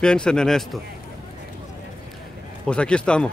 Piensen en esto. Pues aquí estamos.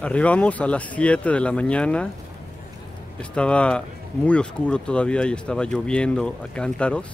Arribamos a las 7 de la mañana. Estaba muy oscuro todavía y estaba lloviendo a cántaros.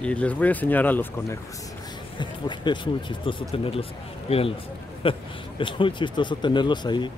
Y les voy a enseñar a los conejos. Porque es muy chistoso tenerlos. Mírenlos. Es muy chistoso tenerlos ahí.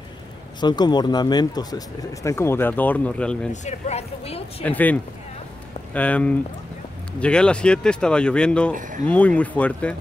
Son como ornamentos, están como de adorno realmente. En fin, em, llegué a las 7, estaba lloviendo muy muy fuerte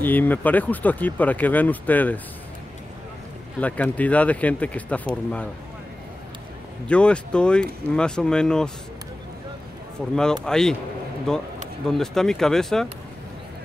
y me paré justo aquí para que vean ustedes la cantidad de gente que está formada. Yo estoy más o menos formado ahí, donde está mi cabeza,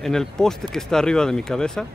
en el poste que está arriba de mi cabeza,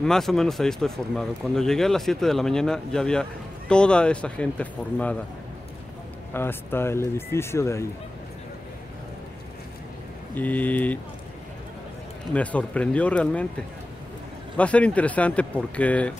más o menos ahí estoy formado. Cuando llegué a las 7 de la mañana ya había toda esa gente formada hasta el edificio de ahí. Y me sorprendió realmente. Va a ser interesante porque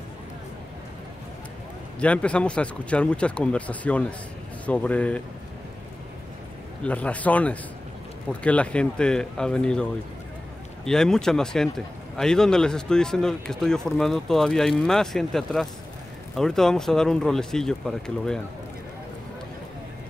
ya empezamos a escuchar muchas conversaciones sobre las razones por qué la gente ha venido hoy. Y hay mucha más gente. Ahí donde les estoy diciendo que estoy yo formando todavía hay más gente atrás. Ahorita vamos a dar un rolecillo para que lo vean.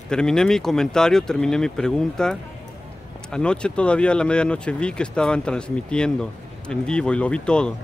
Terminé mi comentario, terminé mi pregunta. Anoche todavía a la medianoche vi que estaban transmitiendo en vivo y lo vi todo.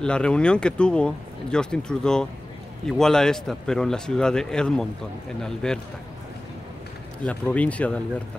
La reunión que tuvo Justin Trudeau igual a esta, pero en la ciudad de Edmonton, en Alberta, la provincia de Alberta.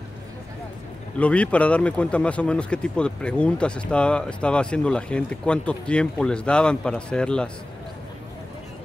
Lo vi para darme cuenta más o menos qué tipo de preguntas estaba, haciendo la gente, cuánto tiempo les daban para hacerlas.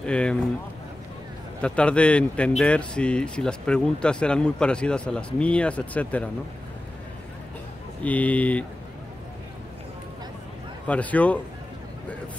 Em, tratar de entender si, las preguntas eran muy parecidas a las mías, etcétera, ¿no? Y pareció,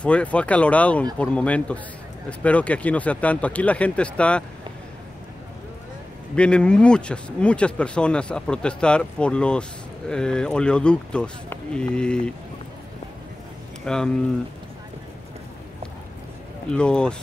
fue, fue acalorado por momentos. Espero que aquí no sea tanto. Aquí la gente está vienen muchas, muchas personas a protestar por los eh, oleoductos y los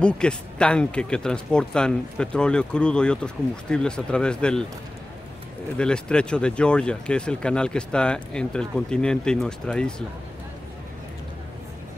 buques tanque que transportan petróleo crudo y otros combustibles a través del, del estrecho de Georgia, que es el canal que está entre el continente y nuestra isla.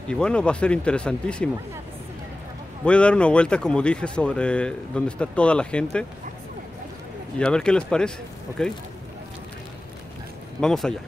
Y bueno, va a ser interesantísimo. Voy a dar una vuelta, como dije, sobre donde está toda la gente y a ver qué les parece, ¿ok? Vamos allá.